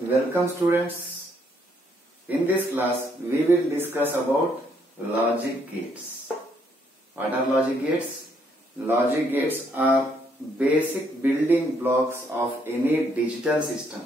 Welcome students. In this class we will discuss about logic gates. What are logic gates? Logic gates are basic building blocks of any digital system.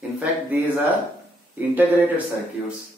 In fact these are integrated circuits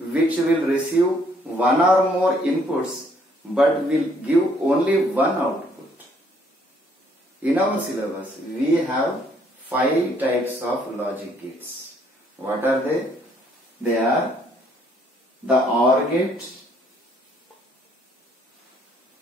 which will receive one or more inputs but will give only one output. In our syllabus, we have five types of logic gates. What are they? They are the OR gate,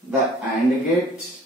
the AND gate,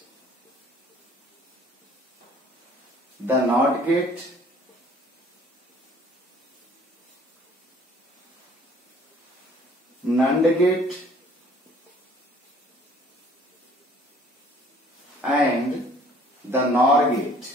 the NOT gate, NAND gate, and the NOR gate.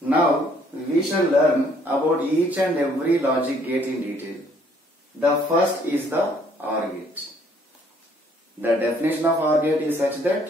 Now we shall learn about each and every logic gate in detail. The first is the OR gate. The definition of OR gate is such that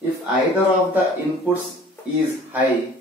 if either of the inputs is high,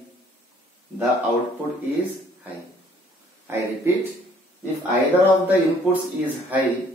the output is high. I repeat, if either of the inputs is high,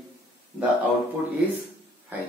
the output is high.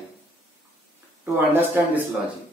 To understand this logic,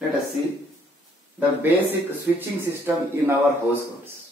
let us see the basic switching system in our households.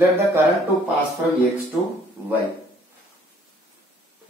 Let the current to pass from X to Y.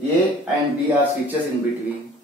A and B are switches in between.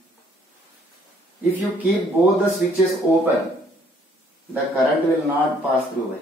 If you keep both the switches open, the current will not pass through Y.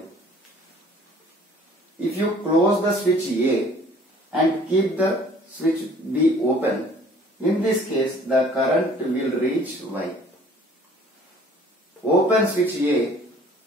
If you close the switch A and keep the switch B open, in this case the current will reach Y. Open switch A,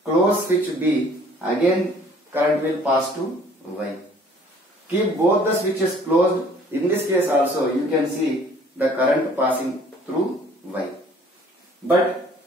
close switch B, again current will pass to Y. Keep both the switches closed, in this case also you can see the current passing through Y. But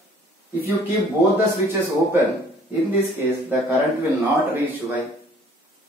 if you keep both the switches open, in this case the current will not reach Y.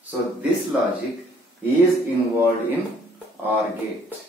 So this logic is involved in OR gate.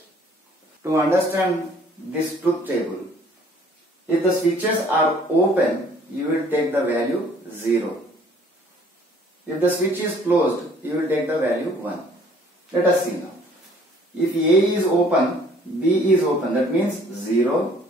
To understand this truth table, if the switches are open, you will take the value 0. If the switch is closed, you will take the value 1. Let us see now. If A is open, B is open, that means 0,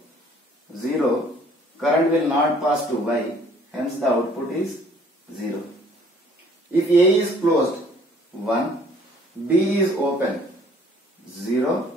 0, current will not pass to Y, hence the output is 0. If A is closed, 1, B is open, 0,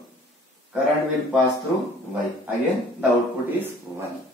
current will pass through Y. Again, the output is 1.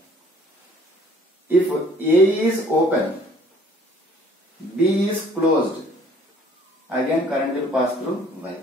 If A is open, B is closed, again current will pass through Y.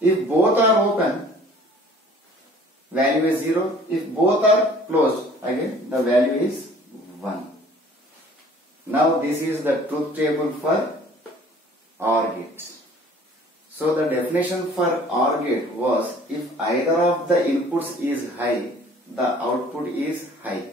If both are open, value is 0. If both are closed, again the value is 1. Now this is the truth table for OR gate. So the definition for OR gate was if either of the inputs is high, the output is high.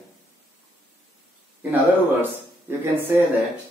In other words, you can say that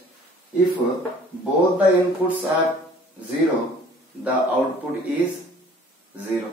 if both the inputs are 0, the output is 0.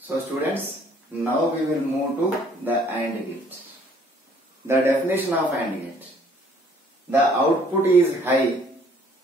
So students, now we will move to the AND gate. The definition of AND gate. The output is high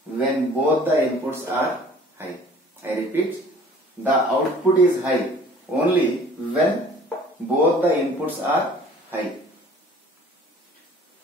when both the inputs are high. I repeat, the output is high only when both the inputs are high.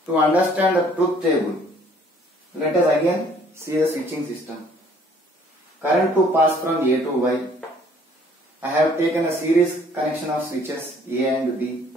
To understand the truth table, let us again see the switching system. Current to pass from A to Y. I have taken a series connection of switches A and B.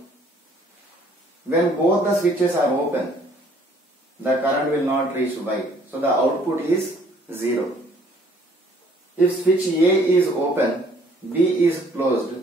When both the switches are open, the current will not reach Y. So the output is 0. If switch A is open, B is closed,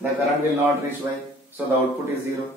the current will not reach Y. So the output is 0.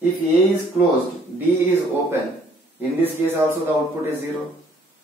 If A is closed, B is open, in this case also the output is 0.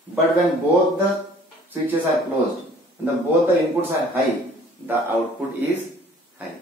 But when both the switches are closed, and the, both the inputs are high, the output is high.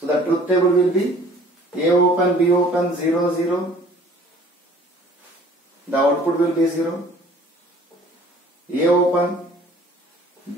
So the truth table will be A open, B open, 0, 0. The output will be 0. A open,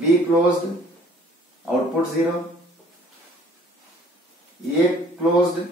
B closed, output 0. A closed,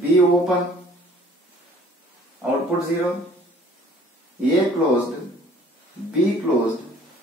B open, output 0. A closed, B closed.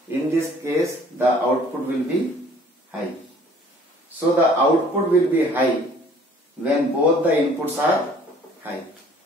In this case, the output will be high. So the output will be high when both the inputs are high.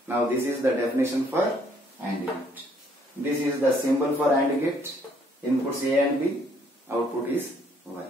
Now this is the definition for AND gate. This is the symbol for AND gate. Inputs A and B, output is Y.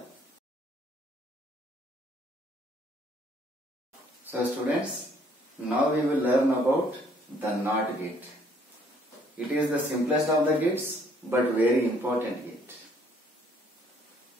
So students, now we will learn about the NOT gate. It is the simplest of the gates but very important gate.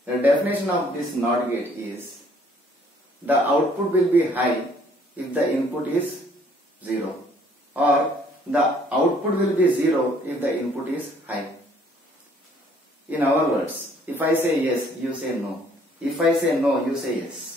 The definition of this NOT gate is the output will be high if the input is 0 or the output will be 0 if the input is high. In our words, if I say yes, you say no. If I say no, you say yes.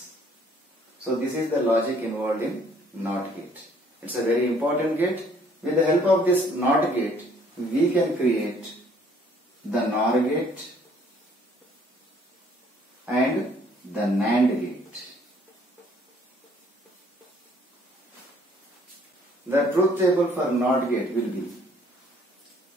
So this is the logic involved in NOT gate. It's a very important gate. With the help of this NOT gate, we can create the NOR gate and the NAND gate. The truth table for NOT gate will be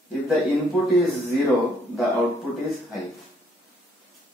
if the input is 0, the output is high.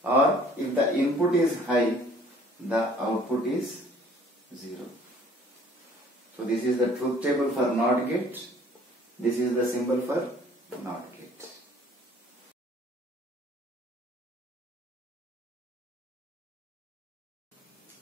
Or if the input is high, the output is 0. So this is the truth table for NOT gate. This is the symbol for NOT gate.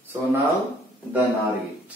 So now the NOR gate.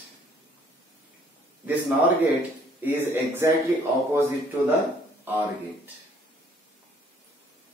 This NOR gate is exactly opposite to the OR gate.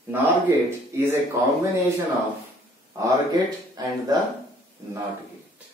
NOR gate is a combination of OR gate and the NOT gate.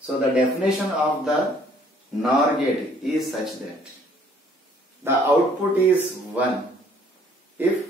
So the definition of the NOR gate is such that the output is 1 if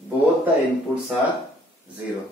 both the inputs are 0.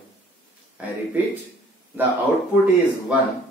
I repeat, the output is 1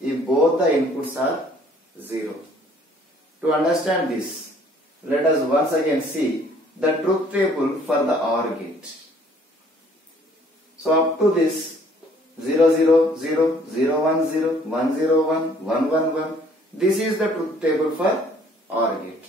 if both the inputs are 0. To understand this, let us once again see the truth table for the OR gate. So up to this 0, 0, 0, 0, 1, 0, 1, 0, 1, 1, 1, 1. This is the truth table for OR gate.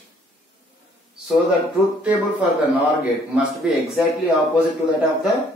So the truth table for the NOR gate must be exactly opposite to that of the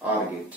OR gate.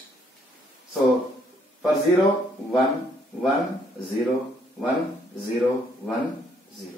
So for 0, 1, 1, 0, 1, 0, 1, 0.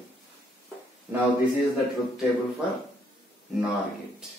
Now this is the truth table for NOR gate.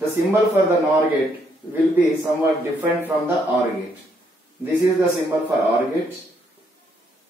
The symbol for the NOR gate will be somewhat different from the OR gate. This is the symbol for OR gate.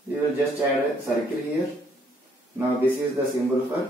You will just add a circle here. Now this is the symbol for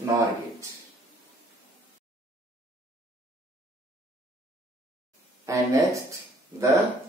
NOR gate. And next the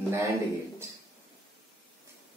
NAND gate.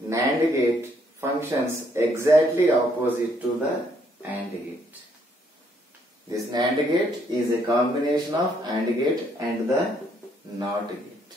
NAND gate functions exactly opposite to the AND gate. This NAND gate is a combination of AND gate and the NOT gate.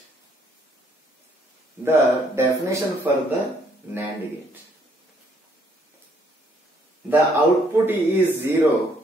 The definition for the NAND gate. The output is 0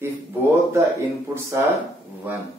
if both the inputs are 1.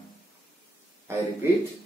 I repeat,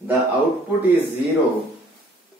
the output is 0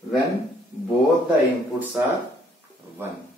when both the inputs are 1.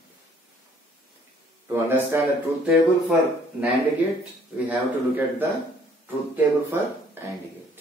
To understand the truth table for NAND gate, we have to look at the truth table for AND gate.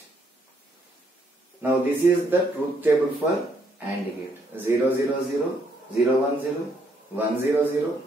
Now this is the truth table for AND gate. 0, 0, 0, 0, 1, 0, 1, 0, 0,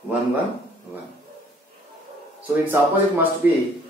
1, 1, 1. So its opposite must be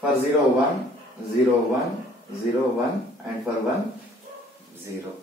for 0, 1, 0, 1, 0, 1 and for 1, 0.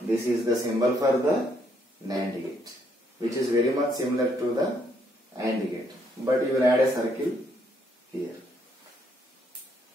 This is the symbol for the NAND gate which is very much similar to the AND gate but you will add a circle here.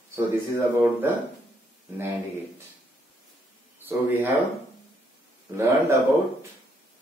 So this is about the NAND gate. So we have learned about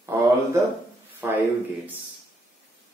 all the five gates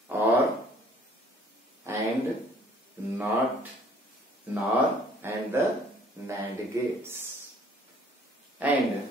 OR and NOT, NOR and the NAND gates. And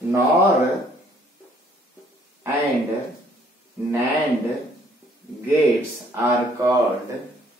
NOR and NAND gates are called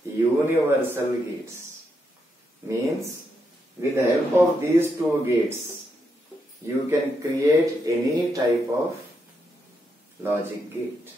universal gates. Means with the help of these two gates, you can create any type of logic gate.